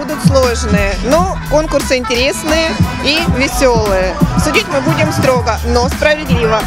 будут сложные, но конкурсы интересные и веселые. Судить мы будем строго, но справедливо.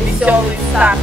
Веселый старт.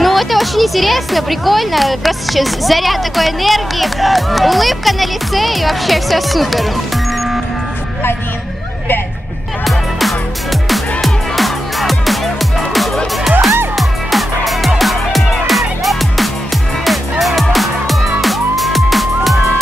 Ну, это очень интересно, прикольно, просто сейчас заряд такой энергии, улыбка на лице и вообще все супер.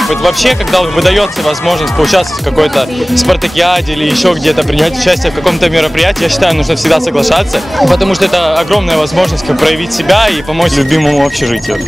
Вообще, когда выдается возможность поучаствовать в какой-то спартакиаде или еще где-то принять участие в каком-то мероприятии, я считаю, нужно всегда соглашаться, потому что это огромная возможность проявить себя и помочь любимому общежитию.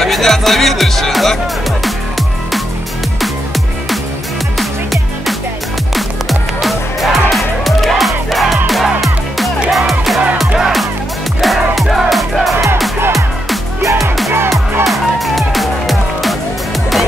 А меня завидуешь, да?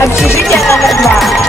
Общежитие номер два.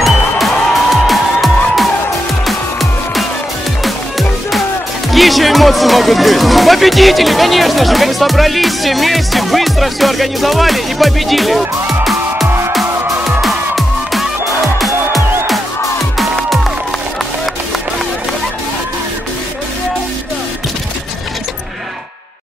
Еще эмоции могут быть? Победители, конечно же! Мы собрались все вместе, быстро все организовали и победили.